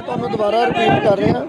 ਤੁਹਾਨੂੰ ਦੁਬਾਰਾ ਰਿਪੀਟ ਕਰ ਰਿਹਾ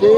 ਕਿ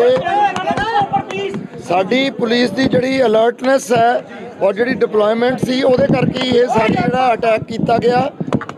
ਸਾਡੀ ਪੁਲਿਸ ਦੀ ਜਿਹੜੀ ਅਲਰਟਨੈਸ ਹੈ ਔਰ ਜਿਹੜੀ ਡਿਪਲੋਇਮੈਂਟ ਸੀ, ਉਹਦੇ ਕਰਕੇ ਇਹ ਸਾਡੇ ਜਿਹੜਾ ਅਟੈਕ ਕੀਤਾ ਗਿਆ।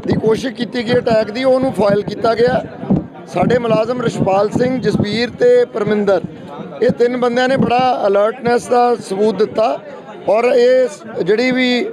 ਦੀ ਕੋਸ਼ਿਸ਼ ਕੀਤੀ ਗਈ ਅਟੈਕ ਦੀ, ਉਹਨੂੰ ਫਾਇਲ ਕੀਤਾ ਗਿਆ। ਸਾਡੇ ਮੁਲਾਜ਼ਮ ਰਿਸ਼ਪਾਲ ਸਿੰਘ, ਜਸਬੀਰ ਤੇ ਪਰਮਿੰਦਰ, ਇਹ ਤਿੰਨ ਬੰਦਿਆਂ ਨੇ ਬੜਾ ਅਲਰਟਨੈਸ ਦਾ ਸਬੂਤ ਦਿੱਤਾ ਔਰ ਇਹ ਜਿਹੜੀ ਵੀ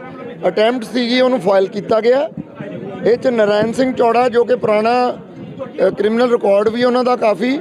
ਅਟੈਂਪਟ ਸੀਗੀ, ਉਹਨੂੰ ਫਾਈਲ ਕੀਤਾ ਗਿਆ। ਇਹ ਚ ਨਰਾਇਣ ਸਿੰਘ ਚੌੜਾ ਜੋ ਕਿ ਪੁਰਾਣਾ ਕ੍ਰਿਮੀਨਲ ਰਿਕਾਰਡ ਵੀ ਉਹਨਾਂ ਦਾ ਕਾਫੀ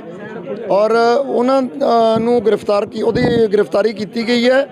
ਔਰ ਉਹਨਾਂ ਨੂੰ ਗ੍ਰਿਫਤਾਰ ਕੀ, ਉਹਦੀ ਗ੍ਰਿਫਤਾਰੀ ਕੀਤੀ ਗਈ ਹੈ,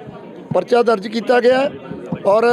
ਪਰਚਾ ਦਰਜ ਕੀਤਾ ਗਿਆ ਔਰ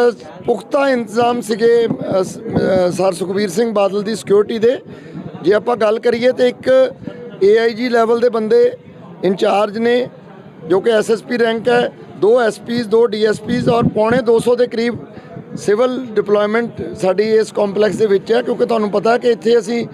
ਪੁਖਤਾ ਇੰਤਜ਼ਾਮ ਸੀਗੇ ਸਰ ਸੁਖਬੀਰ ਸਿੰਘ ਬਾਦਲ ਦੀ ਸਿਕਿਉਰਿਟੀ ਦੇ। ਜੇ ਆਪਾਂ ਗੱਲ ਕਰੀਏ ਤੇ ਇੱਕ ਏਆਈਜੀ ਲੈਵਲ ਦੇ ਬੰਦੇ ਇੰਚਾਰਜ ਨੇ, ਜੋ ਕਿ ਐਸਐਸਪੀ ਰੈਂਕ ਹੈ, ਦੋ ਐਸਪੀਜ਼ ਦੋ ਡੀਐਸਪੀਜ਼ ਔਰ ਪੌਣੇ 200 ਦੇ ਕਰੀਬ ਸਿਵਲ ਡਿਪਲੋਇਮੈਂਟ ਸਾਡੀ ਇਸ ਕੰਪਲੈਕਸ ਦੇ ਵਿੱਚ ਹੈ, ਕਿਉਂਕਿ ਤੁਹਾਨੂੰ ਪਤਾ ਕਿ ਇੱਥੇ ਅਸੀਂ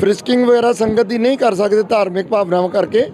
ਫ੍ਰਿਸਕਿੰਗ ਵਗੈਰਾ ਸੰਗਤ ਦੀ ਨਹੀਂ ਕਰ ਸਕਦੇ ਧਾਰਮਿਕ ਭਾਵਨਾਵਾਂ ਕਰਕੇ।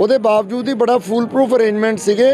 ਉਹਦੇ ਬਾਵਜੂਦ ਹੀ ਬੜਾ ਫੂਲ ਪ੍ਰੂਫ ਅਰੇਂਜਮੈਂਟ ਸੀਗੇ।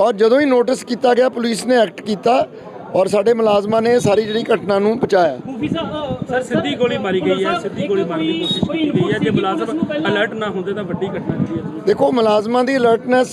ਔਰ ਜਦੋਂ ਹੀ ਨੋਟਿਸ ਕੀਤਾ ਗਿਆ, ਪੁਲਿਸ ਨੇ ਐਕਟ ਕੀਤਾ ਔਰ ਸਾਡੇ ਮੁਲਾਜ਼ਮਾਂ ਨੇ ਸਾਰੀ ਜਿਹੜੀ ਘਟਨਾ ਨੂੰ ਸਾਹਿਬ ਸਰ ਸਿੱਧੀ ਗੋਲੀ ਮਾਰੀ ਗਈ ਹੈ ਸਿੱਧੀ ਗੋਲੀ ਮਾਰਨ ਦੀ ਕੋਸ਼ਿਸ਼ ਕੀਤੀ ਗਈ ਹੈ। ਜੇ ਮੁਲਾਜ਼ਮ ਅਲਰਟ ਨਾ ਹੁੰਦੇ ਤਾਂ ਵੱਡੀ ਘਟਨਾ ਜਿਹੜੀ ਹੈ ਦੇਖੋ ਮੁਲਾਜ਼ਮਾਂ ਦੀ ਅਲਰਟਨੈਸ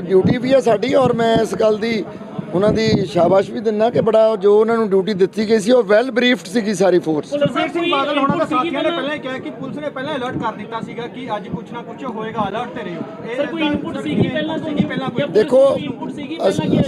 ਡਿਊਟੀ ਵੀ ਹੈ ਸਾਡੀ ਔਰ ਮੈਂ ਇਸ ਗੱਲ ਦੀ ਉਹਨਾਂ ਦੀ ਸ਼ਾਬਾਸ਼ ਵੀ ਦਿੰਦਾ ਕਿ ਬੜਾ ਜੋ ਉਹਨਾਂ ਨੂੰ ਡਿਊਟੀ ਦਿੱਤੀ ਗਈ ਸੀ ਉਹ ਵੈਲ ਬਰੀਫਡ ਸੀਗੀ ਸਾਰੀ ਫੋਰਸ ਸੁਖਬੀਰ ਸਿੰਘ ਬਾਦਲ ਹੋਣਾ ਦਾ ਸਾਥੀਆਂ ਨੇ ਪਹਿਲਾਂ? ਹੀ ਕਿਹਾ ਕਿ ਪੁਲਿਸ ਨੇ ਪਹਿਲਾਂ ਅਲਰਟ ਕਰ ਦਿੱਤਾ ਸੀਗਾ ਕਿ ਅੱਜ ਕੁਝ ਨਾ ਕੁਝ ਹੋਏਗਾ ਅਲਰਟ ਤੇ ਰਹੋ। ਸਰ ਕੋਈ ਇਨਪੁਟ ਸੀਗੀ ਪਹਿਲਾਂ ਤੋਂ? ਸੀਗੀ ਪਹਿਲਾਂ ਕੋਈ? ਦੇਖੋ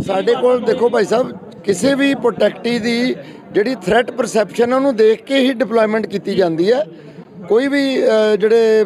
ਸਾਡੇ ਕੋਲ ਦੇਖੋ ਭਾਈ ਸਾਹਿਬ ਕਿਸੇ ਵੀ ਪ੍ਰੋਟੈਕਟੀ ਦੀ ਜਿਹੜੀ ਥ੍ਰੈਟ ਪਰਸੈਪਸ਼ਨ ਉਹਨੂੰ ਦੇਖ ਕੇ ਹੀ ਡਿਪਲੋਇਮੈਂਟ ਕੀਤੀ ਜਾਂਦੀ ਹੈ ਕੋਈ ਵੀ ਜਿਹੜੇ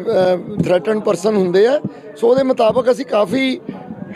ਥ੍ਰੈਟਨ ਪਰਸਨ ਹੁੰਦੇ ਆ ਸੋ ਉਹਦੇ ਮੁਤਾਬਕ ਅਸੀਂ ਕਾਫੀ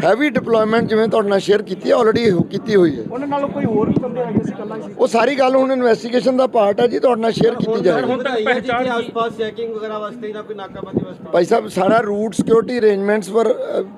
ਹੈਵੀ ਡਿਪਲੋਇਮੈਂਟ ਜਿਵੇਂ ਤੁਹਾਡੇ ਨਾਲ ਸ਼ੇਅਰ ਕੀਤੀ ਹੈ ਆਲਰੇਡੀ ਕੀਤੀ ਹੋਈ ਹੈ। ਉਹਨਾਂ ਨਾਲੋਂ ਕੋਈ ਹੋਰ ਵੀ ਬੰਦੇ ਹੈਗੇ ਸੀ ਕੱਲਾ ਸੀ ਉਹ ਸਾਰੀ ਗੱਲ ਹੁਣ ਇਨਵੈਸਟੀਗੇਸ਼ਨ ਦਾ ਪਾਰਟ ਹੈ ਜੀ ਤੁਹਾਡੇ ਨਾਲ ਸ਼ੇਅਰ ਕੀਤੀ ਜਾਏਗੀ ਹੁਣ ਪਹਿਚਾਣ ਆਸ-ਪਾਸ ਚੈਕਿੰਗ ਵਗੈਰਾ ਵਾਸਤੇ ਨਾ ਕੋਈ ਨਾਕਾਬੰਦੀ ਵਾਸਤੇ? ਭਾਈ ਸਾਹਿਬ ਸਾਰਾ ਰੂਟ ਸਿਕਿਉਰਿਟੀ ਅਰੇਂਜਮੈਂਟਸ ਪਰ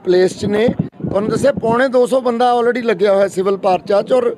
ਪਲੇਸ ਚ ਨੇ। ਤੁਹਾਨੂੰ ਦੱਸਿਆ ਪੌਣੇ 200 ਬੰਦਾ ਆਲਰੇਡੀ ਲੱਗਿਆ ਹੋਇਆ ਸਿਵਲ ਪਾਰਚਾ ਚ ਔਰ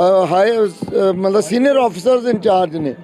ਹਾਈ ਮਤਲਬ ਸੀਨੀਅਰ ਆਫੀਸਰਸ ਇੰਚਾਰਜ ਨੇ।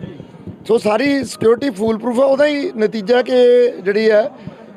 ਸੋ ਸਾਰੀ ਸਿਕਿਉਰਿਟੀ ਫੂਲ ਪ੍ਰੂਫ ਹੈ ਉਹਦਾ ਹੀ ਨਤੀਜਾ ਕਿ ਜਿਹੜੀ ਹੈ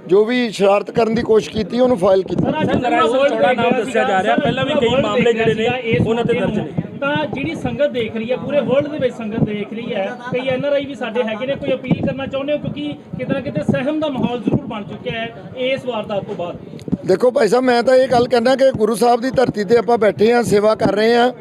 ਜੋ ਵੀ ਸ਼ਰਾਰਤ ਕਰਨ ਦੀ ਕੋਸ਼ਿਸ਼ ਕੀਤੀ ਉਹਨੂੰ ਫਾਈਲ ਕੀਤੀ। ਸਰ ਨਰਾਇਣ ਸਿੰਘ ਚੌੜਾ ਨਾਮ ਦੱਸਿਆ ਜਾ ਰਿਹਾ। ਪਹਿਲਾਂ ਵੀ ਕਈ ਮਾਮਲੇ ਜਿਹੜੇ ਨੇ ਉਹਨਾਂ ਤੇ ਦਰਜ ਨੇ। ਤਾਂ ਜਿਹੜੀ ਸੰਗਤ ਦੇਖ ਰਹੀ ਹੈ ਪੂਰੇ ਵਰਲਡ ਦੇ ਵਿੱਚ ਸੰਗਤ ਦੇਖ ਰਹੀ ਹੈ ਕਈ ਐਨਆਰਆਈ ਵੀ ਸਾਡੇ ਹੈਗੇ ਨੇ ਕੋਈ ਅਪੀਲ ਕਰਨਾ ਚਾਹੁੰਦੇ ਹੋ? ਕਿਉਂਕਿ ਕਿਤੇ ਨਾ ਕਿਤੇ ਸਹਿਮ ਦਾ ਮਾਹੌਲ ਜ਼ਰੂਰ ਬਣ ਚੁੱਕਿਆ ਹੈ ਇਸ ਵਾਰਦਾਤ ਤੋਂ ਬਾਅਦ। ਦੇਖੋ ਭਾਈ ਸਾਹਿਬ ਮੈਂ ਤਾਂ ਇਹ ਗੱਲ ਕਹਿੰਦਾ ਕਿ ਗੁਰੂ ਸਾਹਿਬ ਦੀ ਧਰਤੀ ਤੇ ਆਪਾਂ ਬੈਠੇ ਹਾਂ ਸੇਵਾ ਕਰ ਰਹੇ ਹਾਂ।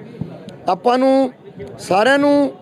ਆਪਾਂ ਨੂੰ ਸਾਰਿਆਂ ਨੂੰ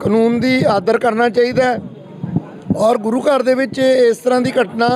ਕਾਨੂੰਨ ਦੀ ਆਦਰ ਕਰਨਾ ਚਾਹੀਦਾ ਹੈ। ਔਰ ਗੁਰੂ ਘਰ ਦੇ ਵਿੱਚ ਇਸ ਤਰ੍ਹਾਂ ਦੀ ਘਟਨਾ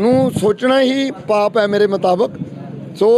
ਨੂੰ ਸੋਚਣਾ ਹੀ ਪਾਪ ਹੈ ਮੇਰੇ ਮੁਤਾਬਕ। ਸੋ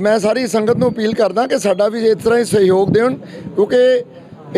ਮੈਂ ਸਾਰੀ ਸੰਗਤ ਨੂੰ ਅਪੀਲ ਕਰਦਾ ਕਿ ਸਾਡਾ ਵੀ ਇਸ ਤਰ੍ਹਾਂ ਹੀ ਸਹਿਯੋਗ ਦੇਣ ਕਿਉਂਕਿ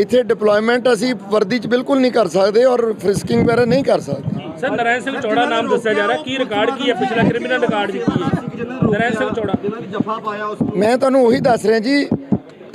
ਇੱਥੇ ਡਿਪਲੋਇਮੈਂਟ ਅਸੀਂ ਵਰਦੀ 'ਚ ਬਿਲਕੁਲ ਨਹੀਂ ਕਰ ਸਕਦੇ ਔਰ ਫ੍ਰਿਸਕਿੰਗ ਵਗੈਰਾ ਨਹੀਂ ਕਰ ਸਕਦੇ। ਸਰ ਨਰਾਇਣ ਸਿੰਘ ਚੌੜਾ ਨਾਮ ਦੱਸਿਆ ਜਾ ਰਿਹਾ। ਕੀ ਰਿਕਾਰਡ ਕੀ ਹੈ? ਪਿਛਲਾ ਕ੍ਰਿਮੀਨਲ ਰਿਕਾਰਡ ਜੀ ਕੀ ਹੈ? ਨਰਾਇਣ ਸਿੰਘ ਚੌੜਾ। ਜਿਨ੍ਹਾਂ ਦੀ ਜਫਾ ਪਾਇਆ ਉਸ ਮੈਂ ਤੁਹਾਨੂੰ ਉਹੀ ਦੱਸ ਰਿਹਾ ਜੀ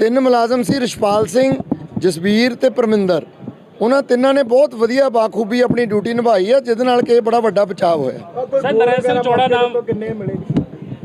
ਤਿੰਨ ਮੁਲਾਜ਼ਮ ਸੀ ਰਿਸ਼ਪਾਲ ਸਿੰਘ ਜਸਬੀਰ ਤੇ ਪਰਮਿੰਦਰ। ਉਹਨਾਂ ਤਿੰਨਾਂ ਨੇ ਬਹੁਤ ਵਧੀਆ ਬਾਖੂਬੀ ਆਪਣੀ ਡਿਊਟੀ ਨਿਭਾਈ ਹੈ ਜਿਹਦੇ ਨਾਲ ਕਿ ਇਹ ਬੜਾ ਵੱਡਾ ਬਚਾਅ ਹੋਇਆ। ਸਰ ਨਰਾਇਣ ਸਿੰਘ ਚੌੜਾ ਨਾਮ। ਕਿੰਨੇ ਮਿਲੇ?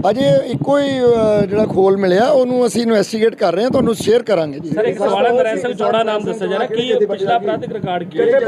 ਅਜੇ ਇੱਕੋ ਹੀ ਅ, ਜਿਹੜਾ ਖੋਲ ਮਿਲਿਆ ਉਹਨੂੰ ਅਸੀਂ ਇਨਵੈਸਟੀਗੇਟ ਕਰ ਰਹੇ ਹਾਂ ਤੁਹਾਨੂੰ ਸ਼ੇਅਰ ਕਰਾਂਗੇ ਜੀ। ਸਰ ਇੱਕ ਸਵਾਲ ਹੈ ਨਰਾਇਣ ਸਿੰਘ ਚੌੜਾ ਨਾਮ ਦੱਸਿਆ ਜਾ ਰਿਹਾ ਕੀ ਪਿਛਲਾ ਅਪਰਾਧਿਕ ਰਿਕਾਰਡ ਕੀ ਹੈ?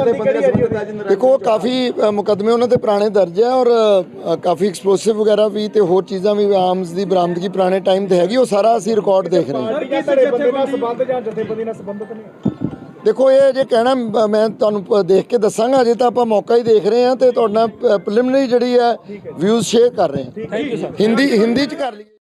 ਦੇਖੋ ਕਾਫੀ ਅ, ਮੁਕੱਦਮੇ ਉਹਨਾਂ ਤੇ ਪੁਰਾਣੇ ਦਰਜ ਹੈ ਔਰ ਅ, ਕਾਫੀ ਐਕਸਪਲੋਸਿਵ ਵਗੈਰਾ ਵੀ ਤੇ ਹੋਰ ਚੀਜ਼ਾਂ ਵੀ ਆਰਮਸ ਦੀ ਬਰਾਮਦਗੀ ਪੁਰਾਣੇ ਟਾਈਮ ਤੇ ਹੈਗੀ ਉਹ ਸਾਰਾ ਅਸੀਂ ਰਿਕਾਰਡ ਦੇਖ ਰਹੇ ਹਾਂ। ਕਿਸੇ ਜਥੇਬੰਦੀ ਨਾਲ ਸੰਬੰਧ ਜਾਂ ਜਥੇਬੰਦੀ ਨਾਲ ਸੰਬੰਧਤ ਨਹੀਂ ਦੇਖੋ ਇਹ ਜੇ ਕਹਿਣਾ ਮ- ਤੁਹਾਨੂੰ ਦੇਖ ਕੇ ਦੱਸਾਂਗਾ ਅਜੇ ਤਾਂ ਆਪਾਂ ਮੌਕਾ ਹੀ ਦੇਖ ਰਹੇ ਹਾਂ ਤੇ ਤੁਹਾਡੇ ਪ੍ਰੀਲਿਮਿਨਰੀ ਜਿਹੜੀ ਹੈ ਵਿਊਜ਼ ਸ਼ੇਅਰ ਕਰ ਰਹੇ ਹਾਂ। Thank you sir Hindi Hindi ਚ ਕਰ ਲਈਏ।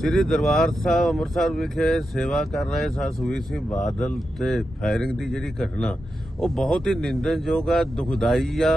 ਸ੍ਰੀ ਦਰਬਾਰ ਸਾਹਿਬ ਅੰਮ੍ਰਿਤਸਰ ਵਿਖੇ ਸੇਵਾ ਕਰ ਰਹੇ ਸਾ ਸੁਖਬੀਰ ਸਿੰਘ ਬਾਦਲ ਤੇ ਫਾਇਰਿੰਗ ਦੀ ਜਿਹੜੀ ਘਟਨਾ ਉਹ ਬਹੁਤ ਹੀ ਨਿੰਦਨਯੋਗ ਆ ਦੁਖਦਾਈ ਆ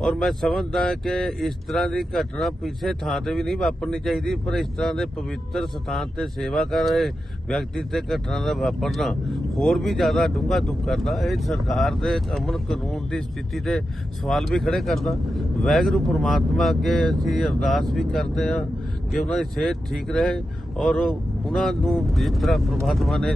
ਔਰ ਮੈਂ ਸਮਝਦਾ ਕਿ ਇਸ ਤਰ੍ਹਾਂ ਦੀ ਘਟਨਾ ਪਿੱਛੇ ਥਾਂ ਤੇ ਵੀ ਨਹੀਂ ਵਾਪਰਨੀ ਚਾਹੀਦੀ, ਪਰ ਇਸ ਤਰ੍ਹਾਂ ਦੇ ਪਵਿੱਤਰ ਸਥਾਨ ਤੇ ਸੇਵਾ ਕਰ ਰਹੇ ਵਿਅਕਤੀ ਤੇ ਘਟਨਾ ਦਾ ਵਾਪਰਨਾ ਹੋਰ ਵੀ ਜ਼ਿਆਦਾ ਡੂੰਘਾ ਦੁੱਖ ਕਰਦਾ। ਇਹ ਸਰਕਾਰ ਦੇ ਅਮਨ ਕਾਨੂੰਨ ਦੀ ਸਥਿਤੀ ਤੇ ਸਵਾਲ ਵੀ ਖੜੇ ਕਰਦਾ। ਵਾਹਿਗੁਰੂ ਪ੍ਰਮਾਤਮਾ ਅੱਗੇ ਅਸੀਂ ਅਰਦਾਸ ਵੀ ਕਰਦੇ ਹਾਂ ਕਿ ਉਹਨਾਂ ਦੀ ਸਿਹਤ ਠੀਕ ਰਹੇ ਔਰ ਉਹਨਾਂ ਨੂੰ ਜਿਸ ਤਰ੍ਹਾਂ ਪ੍ਰਮਾਤਮਾ ਨੇ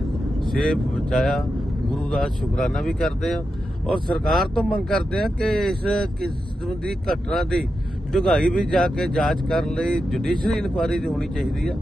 ਸੇਫ ਬਚਾਇਆ ਗੁਰੂ ਦਾ ਸ਼ੁਕਰਾਨਾ ਵੀ ਕਰਦੇ ਹਾਂ। ਔਰ ਸਰਕਾਰ ਤੋਂ ਮੰਗ ਕਰਦੇ ਹਾਂ ਕਿ ਇਸ ਕਿਸਮ ਦੀ ਘਟਨਾ ਦੀ ਡੂੰਘਾਈ ਵੀ ਜਾ ਕੇ ਜਾਂਚ ਕਰਨ ਲਈ ਜੁਡੀਸ਼ਰੀ ਇਨਕੁਆਇਰੀ ਹੋਣੀ ਚਾਹੀਦੀ ਆ।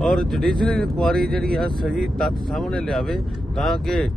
ਔਰ ਜੁਡੀਸ਼ਰੀ ਇਨਕੁਆਇਰੀ ਜਿਹੜੀ ਆ, ਸਹੀ ਤੱਥ ਸਾਹਮਣੇ ਲਿਆਵੇ ਤਾਂ ਕਿ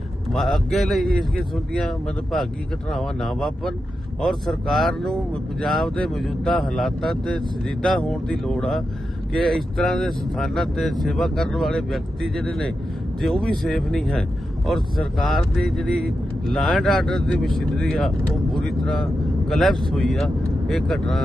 ਅੱਗੇ ਲਈ ਇਸ ਕਿਸਮ ਦੀਆਂ ਮਦਭਾਗੀ ਘਟਨਾਵਾਂ ਨਾ ਵਾਪਰਨ। ਔਰ ਸਰਕਾਰ ਨੂੰ ਪੰਜਾਬ ਦੇ ਮੌਜੂਦਾ ਹਾਲਾਤਾਂ ਤੇ ਸਜੀਦਾ ਹੋਣ ਦੀ ਲੋੜ ਆ ਕਿ ਇਸ ਤਰ੍ਹਾਂ ਦੇ ਸਥਾਨਾਂ ਤੇ ਸੇਵਾ ਕਰਨ ਵਾਲੇ ਵਿਅਕਤੀ ਜਿਹੜੇ ਨੇ ਜੇ ਉਹ ਵੀ ਸੇਫ ਨਹੀਂ ਹੈ ਔਰ ਸਰਕਾਰ ਦੀ ਜਿਹੜੀ ਲਾਅ ਆਰਡਰ ਦੀ ਮਸ਼ੀਨਰੀ ਆ, ਉਹ ਪੂਰੀ ਤਰ੍ਹਾਂ ਕਲੈਪਸ ਹੋਈ ਆ, ਇਹ ਘਟਨਾ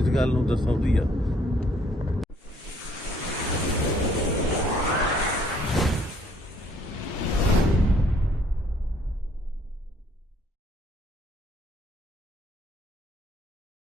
ਇਸ ਗੱਲ ਨੂੰ ਦਰਸਾਉਂਦੀ ਆ।